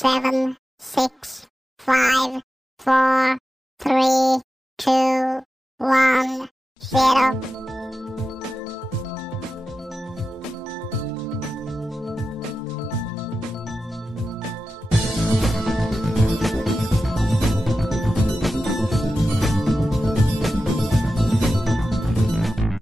seven, six, five, four, three, two, one, zero.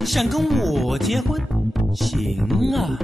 想跟我结婚？行啊，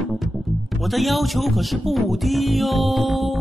我的要求可是不低哟。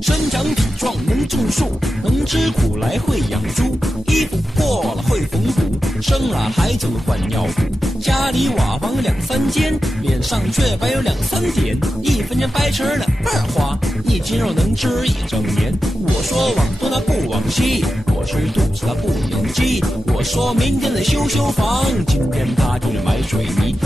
身强体壮能种树，能吃苦来会养猪，衣服破了会缝补，生了孩子换尿布，家里瓦房两三间，脸上雀斑有两三点，一分钱掰成两半花，一斤肉能吃一整年。我说往东他不往西，我吃肚子他不眼鸡。我说明天得修修房，今天他就是买水泥。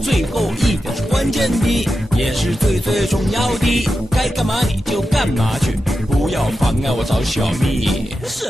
最后一点是关键的，也是最最重要的，该干嘛你就干嘛去。不要妨碍我找小蜜。神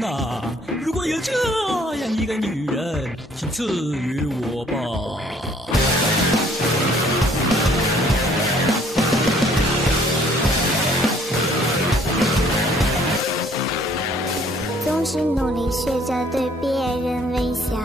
呐，如果有这样一个女人，请赐予我吧。是努力学着对别人微笑，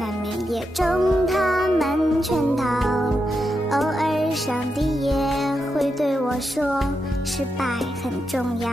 难免也中他们圈套。偶尔上帝也会对我说。失败很重要。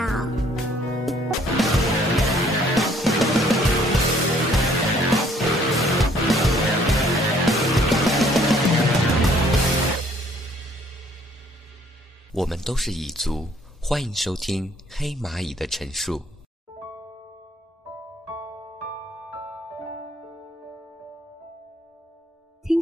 我们都是蚁族，欢迎收听黑蚂蚁的陈述。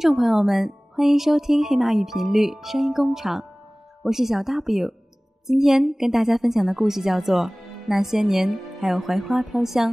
众朋友们，欢迎收听黑马与频率声音工厂，我是小 W。今天跟大家分享的故事叫做《那些年还有槐花飘香》。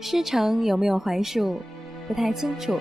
狮城有没有槐树，不太清楚，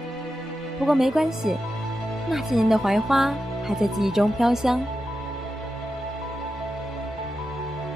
不过没关系，那些年的槐花还在记忆中飘香。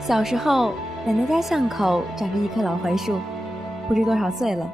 小时候，奶奶家巷口长着一棵老槐树，不知多少岁了。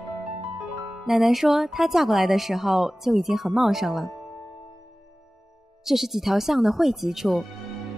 奶奶说，她嫁过来的时候就已经很茂盛了。这是几条巷的汇集处，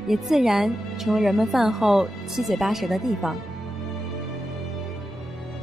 也自然成为人们饭后七嘴八舌的地方。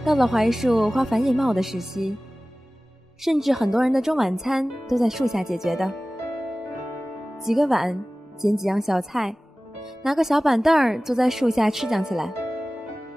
到了槐树花繁叶茂的时期，甚至很多人的中晚餐都在树下解决的。几个碗，捡几样小菜，拿个小板凳儿坐在树下吃讲起来，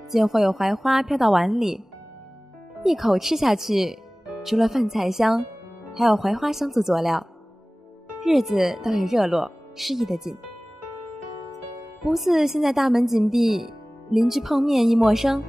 就会有槐花飘到碗里，一口吃下去，除了饭菜香，还有槐花香做佐料。日子倒也热络，诗意的紧，不似现在大门紧闭，邻居碰面亦陌生。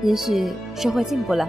也许社会进步了，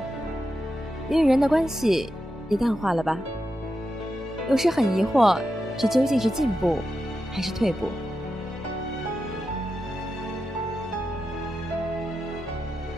人与人的关系也淡化了吧？有时很疑惑，这究竟是进步还是退步？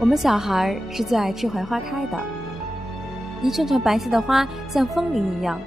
我们小孩是最爱吃槐花开的，一串串白色的花像风铃一样。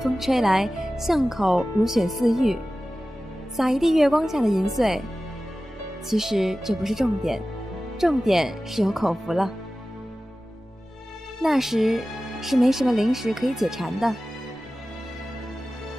风吹来，巷口如雪似玉，洒一地月光下的银穗。其实这不是重点，重点是有口福了。那时是没什么零食可以解馋的，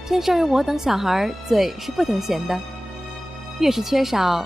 天生我等小孩嘴是不得闲的，越是缺少，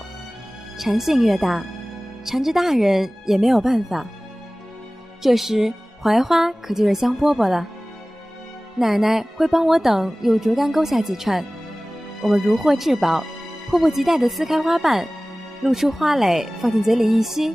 馋性越大，缠着大人也没有办法。这时槐花可就是香饽饽了。奶奶会帮我等用竹竿勾下几串，我们如获至宝，迫不及待地撕开花瓣，露出花蕾，放进嘴里一吸，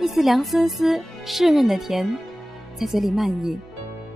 一丝凉丝丝、湿润的甜，在嘴里漫溢，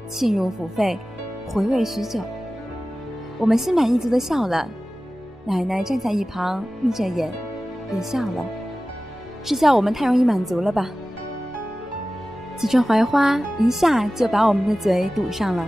沁入腹肺，回味许久。我们心满意足地笑了，奶奶站在一旁眯着眼，也笑了，是笑我们太容易满足了吧？几串槐花一下就把我们的嘴堵上了。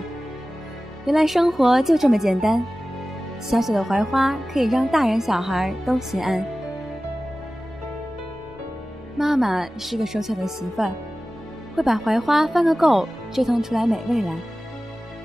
原来生活就这么简单，小小的槐花可以让大人小孩都心安。妈妈是个手巧的媳妇儿，会把槐花翻个够，折腾出来美味来。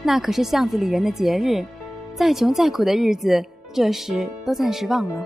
那可是巷子里人的节日，再穷再苦的日子，这时都暂时忘了。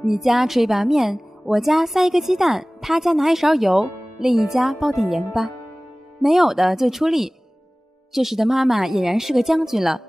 你家吃一把面，我家塞一个鸡蛋，他家拿一勺油，另一家包点盐巴，没有的就出力。这时的妈妈俨然是个将军了，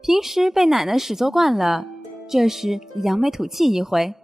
平时被奶奶使作惯了，这时扬眉吐气一回，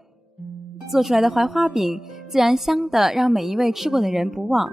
做出来的槐花饼自然香的让每一位吃过的人不忘，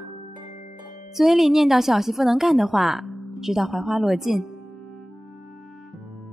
嘴里念叨小媳妇能干的话，直到槐花落尽。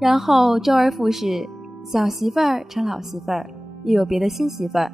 然后周而复始，小媳妇儿成老媳妇儿，又有别的新媳妇儿，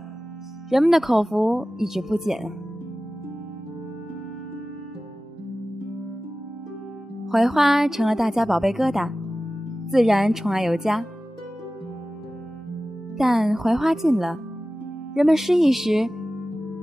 人们的口福一直不减。槐花成了大家宝贝疙瘩，自然宠爱有加。但槐花尽了，人们失意时，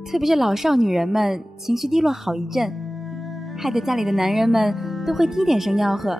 特别是老少女人们情绪低落好一阵，害得家里的男人们都会低点声吆喝。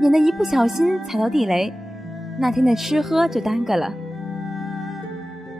免得一不小心踩到地雷，那天的吃喝就耽搁了。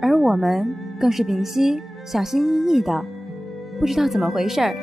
而我们更是屏息，小心翼翼的，不知道怎么回事儿，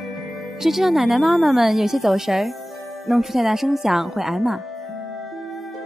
只知道奶奶妈妈们有些走神儿，弄出太大声响会挨骂。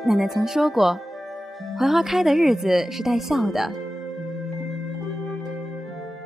奶奶曾说过，槐花开的日子是带笑的。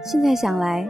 现在想来，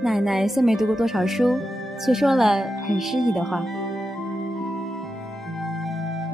奶奶虽没读过多少书，却说了很诗意的话。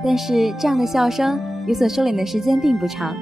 但是这样的笑声有所收敛的时间并不长，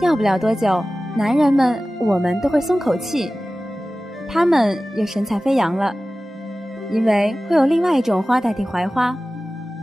要不了多久，男人们我们都会松口气，他们又神采飞扬了，因为会有另外一种花代替槐花，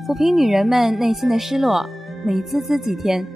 抚平女人们内心的失落，美滋滋几天，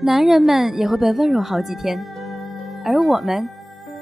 男人们也会被温柔好几天，而我们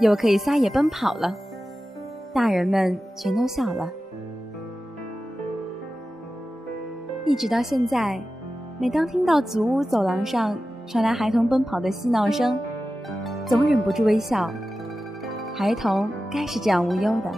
又可以撒野奔跑了，大人们全都笑了。一直到现在，每当听到祖屋走廊上传来孩童奔跑的嬉闹声，总忍不住微笑。孩童该是这样无忧的。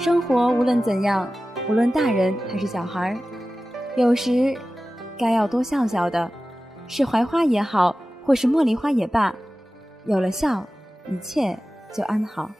生活无论怎样，无论大人还是小孩，有时该要多笑笑的，是槐花也好，或是茉莉花也罢，有了笑，一切就安好。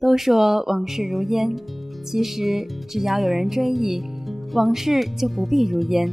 都说往事如烟，其实只要有人追忆，往事就不必如烟。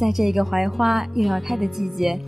在这个槐花又要开的季节，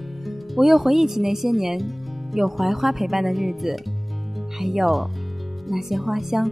我又回忆起那些年有槐花陪伴的日子，还有那些花香。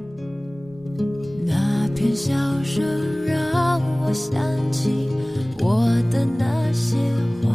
那片笑声让我想起我的那些花，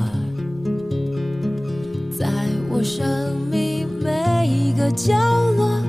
在我生命每一个角落。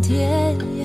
天涯。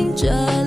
听着。